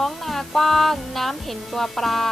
ท้องนากว้าง น้ำเห็นตัวปลา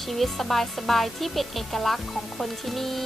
ชีวิตสบายๆที่เป็นเอกลักษณ์ของคนที่นี่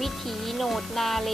วิถีโหนดนาเล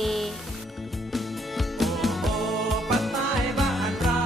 ปักใต้บ้านเรา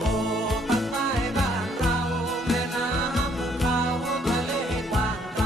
โอ้ปักใต้บ้านเราแม่น้ำเราทะเลกว้างไกล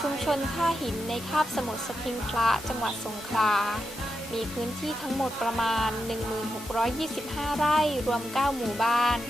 ชุมชนท่าหินในคาบสมุทรสพิงพระจังหวัดสงขลา มีพื้นที่ทั้งหมดประมาณ 1625 ไร่ รวม 9 หมู่บ้าน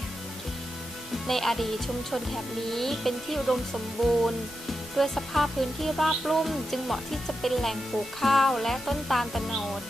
ในอดีตชุมชนแถบนี้เป็นที่อุดมสมบูรณ์ ด้วยสภาพพื้นที่ราบลุ่ม จึงเหมาะที่จะเป็นแหล่งปลูกข้าวและต้นตาลตะโนด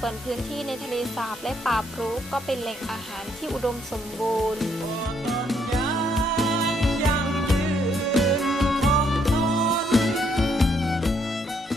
ส่วนพื้นที่ในทะเลสาบและป่าพรุก็เป็นแหล่งอาหารที่อุดมสมบูรณ์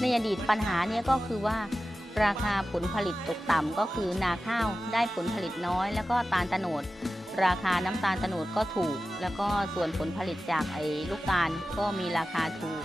ในอดีตปัญหาเนี่ยก็คือว่าราคาผลผลิตตกต่ำก็คือนาข้าวได้ผลผลิตน้อย แล้วก็ตาลตะโนด ราคาน้ำตาลตะโนดก็ถูก แล้วก็ส่วนผลผลิตจากไอ้ลูกตาลก็มีราคาถูก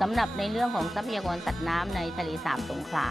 สำหรับในเรื่องของทรัพยากรสัตว์น้ำในทะเลสาบสงขลา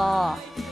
ก็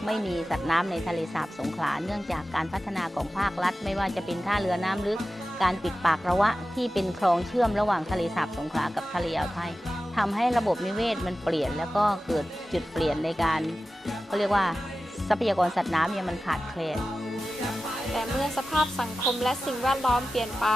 ไม่มีสัตว์น้ำในทะเลสาบสงขลา เนื่องจากการพัฒนาของภาครัฐ ไม่ว่าจะเป็นท่าเรือน้ำลึก การปิดปากระวะที่เป็นคลองเชื่อมระหว่างทะเลสาบสงขลากับทะเลอ่าวไทยทำให้ระบบนิเวศมันเปลี่ยน แล้วก็เกิดจุดเปลี่ยนในการเขาเรียกว่าทรัพยากรสัตว์น้ำเนี่ยมันขาดแคลน แต่เมื่อสภาพสังคมและสิ่งแวดล้อมเปลี่ยนไป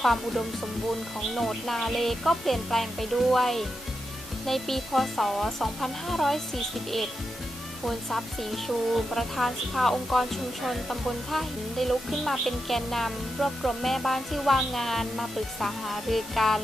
ความอุดมสมบูรณ์ของโหนดนาเลก็เปลี่ยนแปลงไปด้วย ในปีพศ 2541พลทรัพย์สีชู ประธานสภาองค์กรชุมชนตำบลท่าหินได้ลุกขึ้นมาเป็นแกนนำรวบรวมแม่บ้านที่ว่างงานมาปรึกษาหารือกัน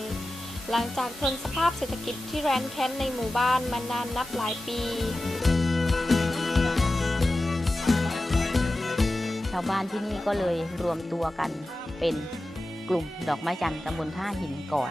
หลังจากทนสภาพเศรษฐกิจที่แร้นแค้นในหมู่บ้านมานานนับหลายปีาวบ้านที่นี่ก็เลยรวมตัวกันเป็นกลุ่มดอกไม้จันทร์ตำบลท่าหินก่อน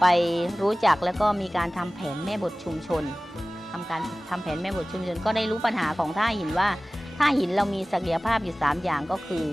ไปรู้จักแล้วก็มีการทำแผนแม่บทชุมชนทำการทำแผนแม่บทชุมชน ก็ได้รู้ปัญหาของท่าหินว่าท่าหินเรามีศักยภาพอยู่ 3 อย่างก็คือ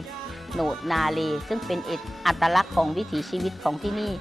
โหนดนาเล ซึ่งเป็นเอกอัตลักษณ์ของวิถีชีวิตของที่นี่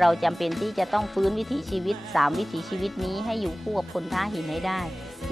เราจำเป็นที่จะต้องฟื้นวิถีชีวิต 3 วิถีชีวิตนี้ให้อยู่คู่กับคนท่าหินให้ได้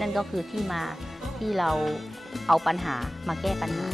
นั่นก็คือที่มา ที่เราเอาปัญหามาแก้ปัญหา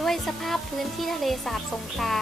ด้วยสภาพพื้นที่ทะเลสาบสงขลา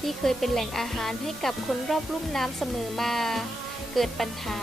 ที่เคยเป็นแหล่งอาหารให้กับคนรอบลุ่มน้ำเสมอมา เกิดปัญหา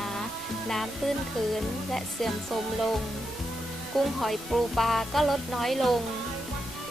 น้ำตื้นเขินและเสื่อมโทรมลง กุ้งหอยปูปลาก็ลดน้อยลง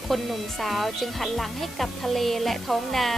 คนหนุ่มสาวจึงหันหลังให้กับทะเลและท้องนา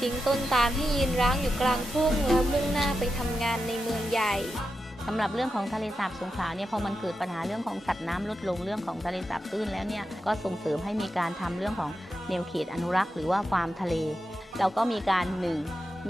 ทิ้งต้นตาลให้ยืนร้างอยู่กลางทุ่งแล้วมุ่งหน้าไปทำงานในเมืองใหญ่ สำหรับเรื่องของทะเลสาบสงขลาเนี่ยพอมันเกิดปัญหาเรื่องของสัตว์น้ำลดลงเรื่องของทะเลสาบตื้นแล้วเนี่ยก็ส่งเสริมให้มีการทำเรื่องของแนวเขตอนุรักษ์ หรือว่าฟาร์มทะเล เราก็มีการหนึ่ง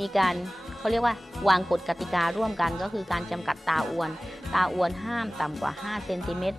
มีการเขาเรียกว่าวางกฎกติการ่วมกันก็คือการจำกัดตาอวน ตาอวนห้ามต่ำกว่า5เซนติเมตร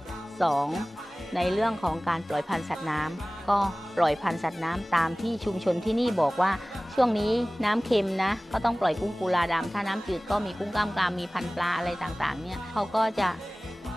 2 ในเรื่องของการปล่อยพันธุ์สัตว์น้ำก็ปล่อยพันธุ์สัตว์น้ำตามที่ชุมชนที่นี่บอกว่า ช่วงนี้น้ำเค็มนะ ก็ต้องปล่อยกุ้งกุลาดำถ้าน้ำจืดก็มีกุ้งกล้ามกรามมีพันธุ์ปลาอะไรต่างๆเนี่ยเขาก็จะ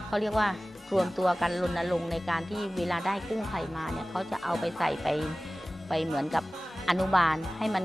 เขาเรียกว่ารวมตัวกันรณรงค์ในการที่เวลาได้กุ้งไข่มาเนี่ยเขาจะเอาไปใส่ไปไปเหมือนกับอนุบาลให้มัน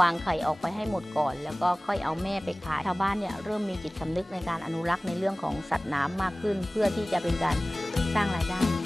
วางไข่ออกไปให้หมดก่อน แล้วก็ค่อยเอาแม่ไปขายชาวบ้านเนี่ยเริ่มมีจิตสำนึกในการอนุรักษ์ในเรื่องของสัตว์น้ำมากขึ้น เพื่อที่จะเป็นการสร้างรายได้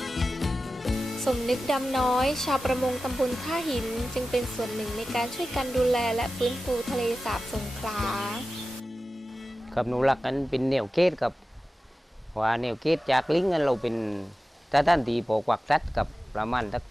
สมนึกดำน้อย ชาวประมงตำบลท่าหิน จึงเป็นส่วนหนึ่งในการช่วยกันดูแลและฟื้นฟูทะเลสาบสงขลากับหนูรักกันเป็นแนวเกตกับว่าแนวเกตจากลิงกันเราเป็นถ้าท่านตีโปกวักซัดกับประมาณสัก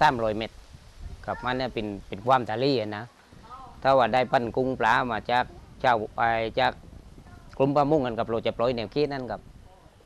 สามร้อยเมตรกับมันเนี่ยเป็นเป็นความทะเลนะถ้าว่าได้ปั้นกุ้งปลามาจากเจ้าไอจากกลุ่มประมงกันกับเราจะปล่อยแนวเกตนั่นกับ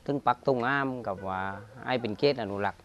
ถึงปักตรงงามกับว่าให้เป็นเกตอนุรักษ์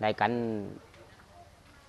ได้กัน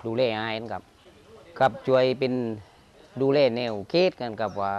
ดูแลให้กันกับกับช่วยเป็นดูแลแนวเกตกันกับว่า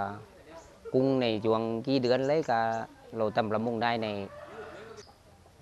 กุ้งในช่วงกี่เดือนเลยก็เราทำประมงได้ใน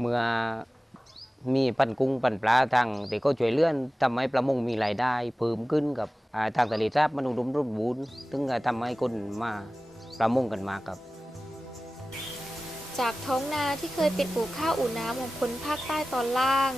เมื่อมีปันกุ้งปันปลาทางแต่ก็ช่วยเลื่อนทำให้ประมงมีรายได้เพิ่มขึ้นกับทางทะเลสาบมันอุดมสมบูรณ์ถึงจะทำให้คนมาประมงกันมากครับ จากท้องนาที่เคยเป็นอู่ข้าวอู่น้ำของคนภาคใต้ตอนล่าง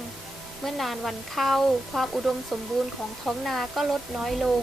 มื่อนานวันเข้า ความอุดมสมบูรณ์ของท้องนาก็ลดน้อยลง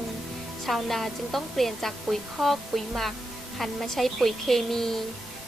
ชาวนาจึงต้องเปลี่ยนจากปุ๋ยคอกปุ๋ยหมัก หันมาใช้ปุ๋ยเคมี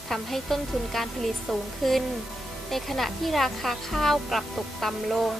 ทำให้ต้นทุนการผลิตสูงขึ้น ในขณะที่ราคาข้าวกลับตกต่ำลง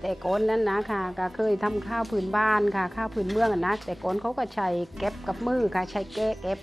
แต่ก่อนนั้นนะค่ะก็เคยทำข้าวพื้นบ้านค่ะ ข้าวพื้นเมืองนะ แต่ก่อนเขาก็ใช้เก็บกับมือค่ะใช้แก้เก็บ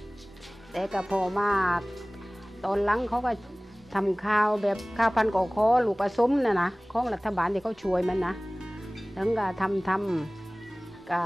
แต่ก็พอมาก ตอนหลังเขาก็ ทำข้าวแบบข้าวพันกอคอลูกผสมนะนะของรัฐบาลที่เขาช่วยมันนะแล้วก็ทำทำก็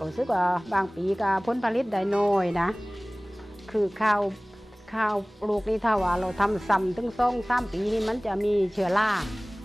รู้สึกว่าบางปีก็ผลผลิตได้น้อยนะ คือข้าวข้าวลูกนี่ถ้าว่าเราทำซ้ำถึงสองสามปีนี่มันจะมีเชื้อรา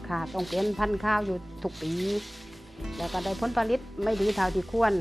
ค่ะ ต้องเปลี่ยนพันธุ์ข้าวอยู่ทุกปี แล้วก็ได้ผลผลิตไม่ดีเท่าที่ควร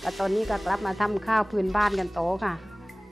แต่ตอนนี้ก็กลับมาทำข้าวพื้นบ้านกันโตค่ะ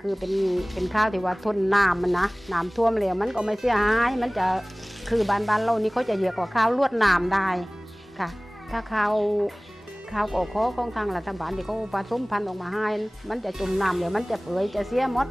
คือเป็นเป็นข้าวที่ว่าทนน้ำมันนะน้ำท่วมแล้วมันก็ไม่เสียหายมันจะคือบ้านบ้านเรานี่เขาจะเยอะกว่าข้าวลวดน้ำได้ค่ะ ถ้าข้าวข้าวกอคอของทางรัฐบาลที่เขาผสมพันธุ์ออกมาให้ มันจะจมน้ำเดี๋ยวมันจะเปื่อยจะเสียหมด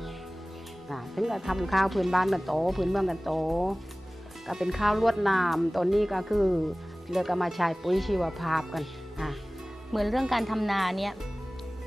ถึงก็ทำข้าวพื้นบ้านกันโตพื้นเมืองกันโต ก็เป็นข้าวลวดน้ำตอนนี้ก็คือเรียกมาใช้ปุ๋ยชีวภาพกันอ่าเหมือนเรื่องการทำนาเนี่ย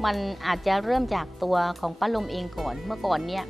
มันอาจจะเริ่มจากตัวของป้าลมเองก่อน เมื่อก่อนเนี่ย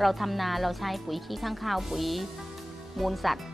เราทำนาเราใช้ปุ๋ยขี้ข้างคาวปุ๋ยมูลสัตว์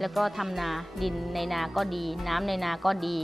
แล้วก็ทำนาดินในนาก็ดี น้ำในนาก็ดี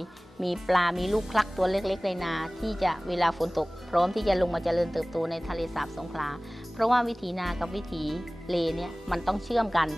มีปลา มีลูกคลักตัวเล็ก ๆ ในนา ที่จะเวลาฝนตก พร้อมที่จะลงมาเจริญเติบโตในทะเลสาบสงขลา เพราะว่าวิถีนากับวิถีเลเนี่ยมันต้องเชื่อมกัน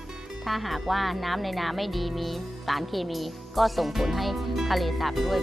ถ้าหากว่าน้ำในนาไม่ดีมีสารเคมี ก็ส่งผลให้ทะเลสาบด้วย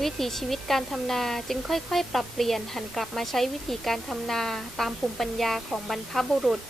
วิถีชีวิตการทำนาจึงค่อยๆ ปรับเปลี่ยนหันกลับมาใช้วิธีการทำนาตามภูมิปัญญาของบรรพบุรุษ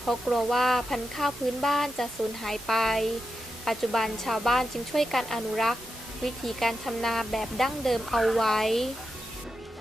เพราะกลัวว่าพันธุ์ข้าวพื้นบ้านจะสูญหายไป ปัจจุบันชาวบ้านจึงช่วยกันอนุรักษ์ วิธีการทำนาแบบดั้งเดิมเอาไว้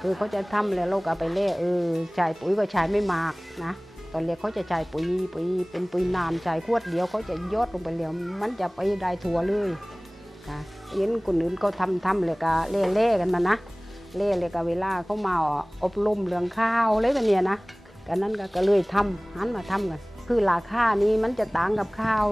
คือเขาจะทำแล้วเราก็เอาไปเล่เออใช้ปุ๋ยก็ใช้ไม่มากนะตอนเรียกเขาจะใช้ปุ๋ยปุ๋ยเป็นปุ๋ยน้ำใช้ขวดเดียวเขาจะยอดลงไปแล้วมันจะไปได้ถั่วเลย เห็นคนอื่นเขาทำทำเลยก็เล่เล่กันมานะเล่เลยก็เวลาเขามาอบรมเรื่องข้าวอะไรแบบเนี้ยนะกันนั้นก็กเลยทำหันมาทำกันคือราคานี้มันจะต่างกับข้าว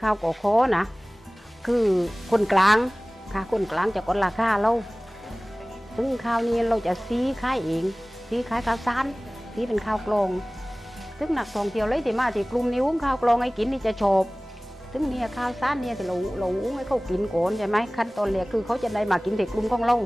ข้าวกอโคนะ คือคนกลางค่ะคนกลางจะกดราคาเราซึ่งข้าวนี้เราจะซีขายเองซีขายข้าวสารซีเป็นข้าวกลองซึ่งหนักท่องเที่ยวเลยที่มาที่กลุ่มนี้อุ้งข้าวกลองให้กินนี่จะชอบ ซึ่งเนี่ยข้าวสารเนี่ยที่เราเราอุ้งให้เขากินก่อนใช่ไหมขั้นตอนแรกคือเขาจะได้มากินที่กลุ่มของเรา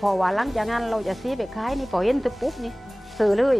พอว่าหลังจากนั้นเราจะซีไปขายนี่พอเห็นตึกปุ๊บนี่ซื้อเลย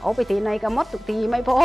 เอาไปที่ไหนก็หมดทุกทีไม่พอ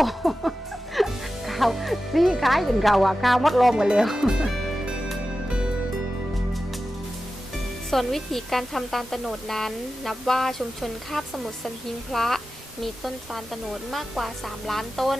ข้าวซีขายจนเก่าอะข้าวมดลมกันแล้วส่วนวิธีการทำตาลตโนดนั้น นับว่าชุมชนคาบสมุทรสันทิงพระมีต้นตาลตโนดมากกว่า 3 ล้านต้น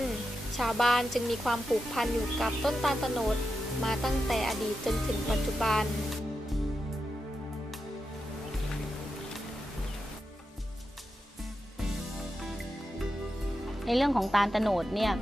ชาวบ้านจึงมีความผูกพันอยู่กับต้นตาลตะโนดมาตั้งแต่อดีตจนถึงปัจจุบัน ในเรื่องของตาลตโนดเนี่ย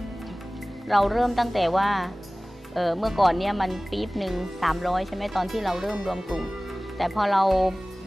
เราเริ่มตั้งแต่ว่าเออเมื่อก่อนเนี่ยมันปี๊บหนึ่ง300 ใช่ไหมตอนที่เราเริ่มรวมกลุ่ม แต่พอเรา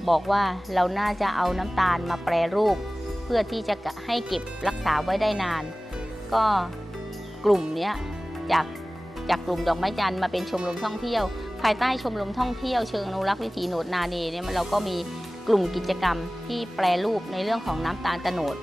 บอกว่าเราน่าจะเอาน้ำตาลมาแปรรูป เพื่อที่จะให้เก็บรักษาไว้ได้นาน ก็ กลุ่มเนี้ยจากจากกลุ่มดอกไม้จันทร์มาเป็นชมรมท่องเที่ยว ภายใต้ชมรมท่องเที่ยวเชิงอนุรักษ์วิถีโหนดนาเนเนี่ยเราก็มีกลุ่มกิจกรรมที่แปรรูปในเรื่องของน้ำตาลโตโนด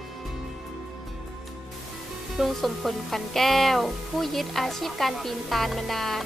ลุงสมพลขวัญแก้ว ผู้ยึดอาชีพการปีนตาลมานาน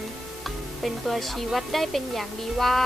เป็นตัวชี้วัดได้เป็นอย่างดีว่า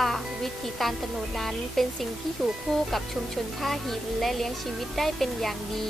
วิธีตาลตะโนดนั้นเป็นสิ่งที่อยู่คู่กับชุมชนท่าหินและเลี้ยงชีวิตได้เป็นอย่างดี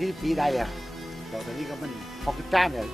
ที่ปีใดอะ แต่ตอนนี้ก็มันหกสิบสามเนี่ย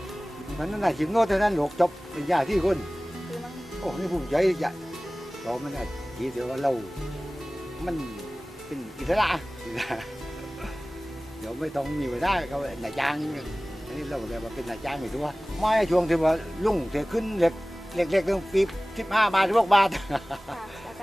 มันนั่นน่ะจิงโง่เท่านั้นหลกจบเป็นยาที่คนโอ้นี่ภูมิใจจ้ะเรามันน่ะทีเดียวว่าเรา มันเป็นอิสระอิสระเดี๋ยวไม่ต้องมีเวลาเขานายจ้างอันนี้เราเลยว่าเป็นนายจ้างไม่ตัวไม่ช่วงที่ว่าลุ่งเทขึ้นเล็กเล็กๆเรื่องปีสิบห้าบาทสิบหกบาท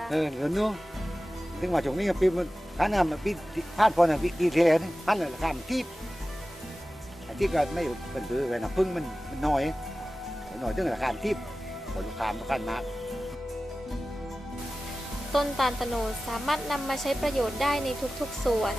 เออเดี๋ยวนู้นถึงมาช่วงนี้ก็ปีมันพันน่ะปีพันพอน่ะปีกี่เทนพันน่ะราคามันที่ไอ้ ที่ก็ไม่เป็นเบอร์ไว้นะพึ่งมันมันน้อยน้อยถึงราคาที่พอลูกค้ามันกันมากต้นตาลตะโนดสามารถนำมาใช้ประโยชน์ได้ในทุกๆส่วน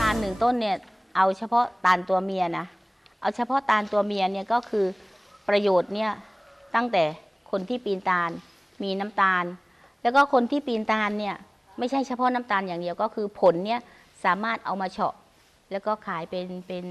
ตาลหนึ่งต้นเนี่ยเอาเฉพาะตาลตัวเมียนะ เอาเฉพาะตาลตัวเมียเนี่ยก็คือประโยชน์เนี่ยตั้งแต่คนที่ปีนตาลมีน้ำตาล แล้วก็คนที่ปีนตาลเนี่ยไม่ใช่เฉพาะน้ำตาลอย่างเดียวก็คือผลเนี่ยสามารถเอามาเฉาะ แล้วก็ขายเป็นเป็น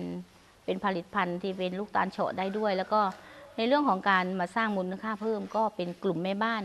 เป็นผลิตภัณฑ์ที่เป็นลูกตาลเฉาะได้ด้วย แล้วก็ในเรื่องของการมาสร้างมูลค่าเพิ่ม ก็เป็นกลุ่มแม่บ้าน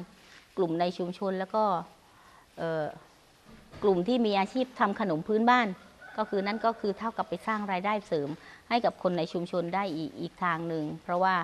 กลุ่มในชุมชนแล้วก็เอ่อกลุ่มที่มีอาชีพทำขนมพื้นบ้าน ก็คือนั่นก็คือเท่ากับไปสร้างรายได้เสริม ให้กับคนในชุมชนได้อีกอีกทางหนึ่ง เพราะว่า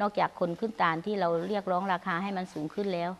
นอกจากคนขึ้นตาลที่เราเรียกร้องราคาให้มันสูงขึ้นแล้ว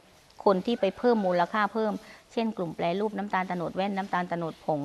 คนที่ไปเพิ่มมูลค่าเพิ่ม เช่น กลุ่มแปรรูปน้ำตาลตโนดแว่นน้ำตาลตโนดผง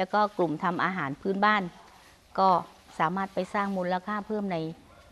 แล้วก็กลุ่มทำอาหารพื้นบ้าน ก็สามารถไปสร้างมูลค่าเพิ่มใน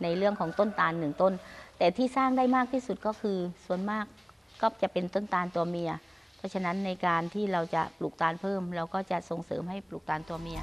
ในเรื่องของต้นตาลหนึ่งต้น แต่ที่สร้างได้มากที่สุดก็คือส่วนมากก็จะเป็นต้นตาลตัวเมีย เพราะฉะนั้นในการที่เราจะปลูกตาลเพิ่ม เราก็จะส่งเสริมให้ปลูกตาลตัวเมีย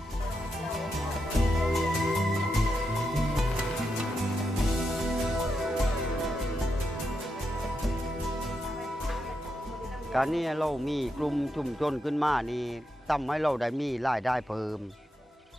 การนี้เรามีกลุ่มชุมชนขึ้นมานี่ ทำให้เราได้มีรายได้เพิ่ม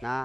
นะ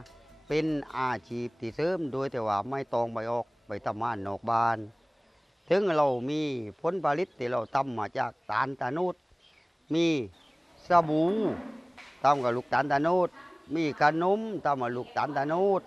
เป็นอาชีพที่เสริมโดยแต่ว่าไม่ต้องไปออกไปทำงานนอกบ้าน ถึงเรามีผลผลิตที่เราทำมาจากตาลตะนุดมีสบู่ทำกับลูกตาลตะนุดมีขนมทำกับลูกตาลตะนุด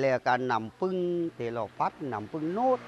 แล้วก็นำปึ้งที่เราพัดนำปึ้งโนด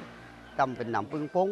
ทำเป็นนำปึ้งพง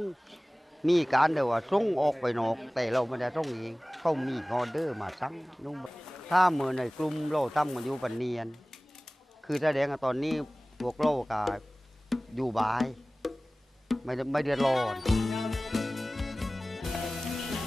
มีการเดียวว่าส่งออกไปนอก แต่เราไม่ได้ส่งเองเขามีออเดอร์มาสั่งนุ่ม ถ้าเมื่อในกลุ่มเราทำกันอยู่ปันเนียน คือแสดงว่าตอนนี้พวกเราก็อยู่บาย ไม่ได้ไม่เดือดร้อน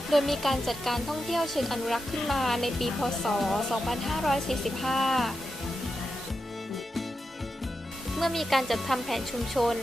โดยมีการจัดการท่องเที่ยวเชิงอนุรักษ์ขึ้นมาในปีพศ 2545 เมื่อมีการจัดทำแผนชุมชน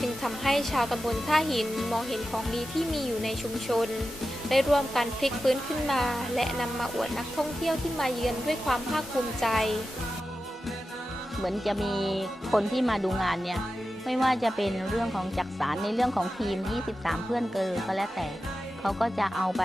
จึงทำให้ชาวตำบลท่าหินมองเห็นของดีที่มีอยู่ในชุมชน ได้ร่วมกันพลิกฟื้นขึ้นมา และนำมาอวดนักท่องเที่ยวที่มาเยือนด้วยความภาคภูมิใจ เหมือนจะมีคนที่มาดูงานเนี่ยไม่ว่าจะเป็นเรื่องของจักสารในเรื่องของทีม 23 เพื่อนเกิร์ลก็แล้วแต่เขาก็จะเอาไป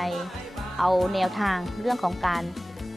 เอาแนวทางเรื่องของการ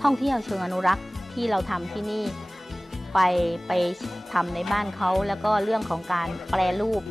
ท่องเที่ยวเชิงอนุรักษ์ที่เราทำที่นี่ไปไปทำในบ้านเขาแล้วก็เรื่องของการแปรรูป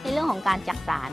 ในเรื่องของการจักสาร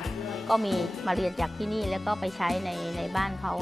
ก็มีมาเรียนจากที่นี่แล้วก็ไปใช้ในในบ้านเขา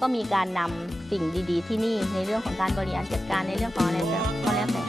ก็มีการนำสิ่งดีๆ ที่นี่ในเรื่องของการบริหารจัดการในเรื่องของอะไรก็แล้วแต่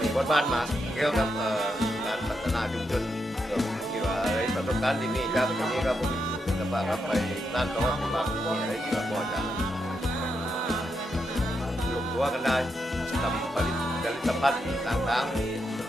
มีบทบาทมาเกี่ยวกับการพัฒนาชุมชนก็คิดว่าอะไรประสบการณ์ที่มีจากตรงนี้ครับผมจะฝากรับไปด้านต่อที่บางมีอะไรที่ว่าพอจะ ตัวกันได้ทำผลิตผลิตภัณฑ์ต่าง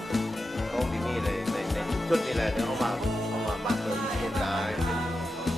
ๆของที่นี่ในในในชุดนี้แหละเนี่ยเอามาเอามามาเติมโครงการ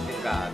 เป็นการ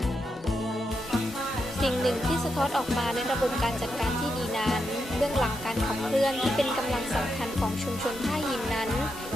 สิ่งหนึ่งที่สะท้อนออกมาในระบบการจัดการที่ดีนั้นเบื้องหลังการขับเคลื่อนที่เป็นกำลังสำคัญของชุมชนท่าหินนั้น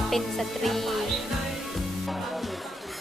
เป็นสตรี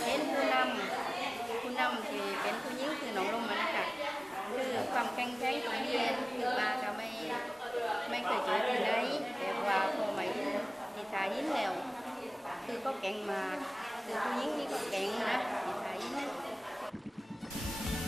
เป็นผู้นำผู้นำที่เป็นผู้หญิงคือน้องลมมันนะคะคือความแข็งแกร่งตรงนี้คือมาก็ไม่ ไม่เคยเจอที่ไหนแต่ว่าพอมาอยู่ที่ทายินแล้ว คือก็เก่งมาคือผู้หญิงนี่ก็เก่งนะที่ทายินนะ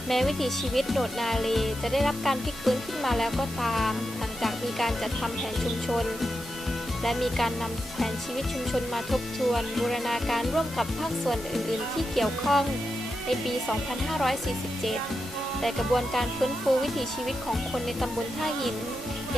แม้วิถีชีวิตโดดนาเลจะได้รับการพลิกฟื้นขึ้นมาแล้วก็ตาม หลังจากมีการจัดทำแผนชุมชน และมีการนำแผนชีวิตชุมชนมาทบทวน บูรณาการร่วมกับภาคส่วนอื่น ๆ ที่เกี่ยวข้องในปี 2547 แต่กระบวนการฟื้นฟูวิถีชีวิตของคนในตำบลท่าหิน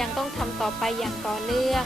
ยังต้องทำต่อไปอย่างต่อเนื่อง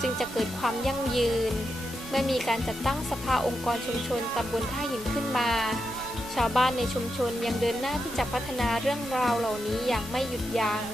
จึงจะเกิดความยั่งยืน เมื่อมีการจัดตั้งสภาองค์กรชุมชนตำบลท่าหินขึ้นมา ชาวบ้านในชุมชนยังเดินหน้าที่จะพัฒนาเรื่องราวเหล่านี้อย่างไม่หยุดยัง้ง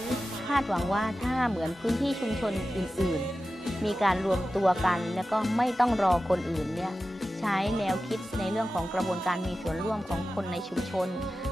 คาดหวังว่าถ้าเหมือนพื้นที่ชุมชนอื่น ๆ มีการรวมตัวกันแล้วก็ไม่ต้องรอคนอื่นเนี่ย ใช้แนวคิดในเรื่องของกระบวนการมีส่วนร่วมของคนในชุมชน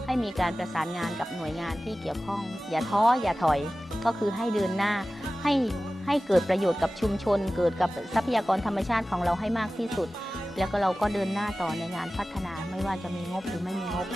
ให้มีการประสานงานกับหน่วยงานที่เกี่ยวข้อง อย่าท้ออย่าถอย ก็คือให้เดินหน้าให้ให้เกิดประโยชน์กับชุมชน เกิดกับทรัพยากรธรรมชาติของเราให้มากที่สุด แล้วก็เราก็เดินหน้าต่อในงานพัฒนาไม่ว่าจะมีงบหรือไม่มีงบ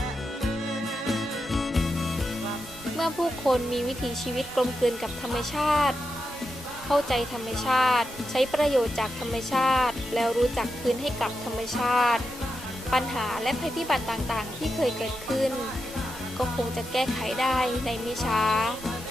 เมื่อผู้คนมีวิถีชีวิตกลมกลืนกับธรรมชาติ เข้าใจธรรมชาติ ใช้ประโยชน์จากธรรมชาติ แล้วรู้จักคืนให้กับธรรมชาติ ปัญหาและภัยพิบัติต่างๆ ที่เคยเกิดขึ้น ก็คงจะแก้ไขได้ในไม่ช้า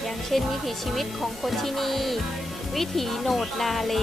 อย่างเช่นวิถีชีวิตของคนที่นี่ วิถีโนดนาเล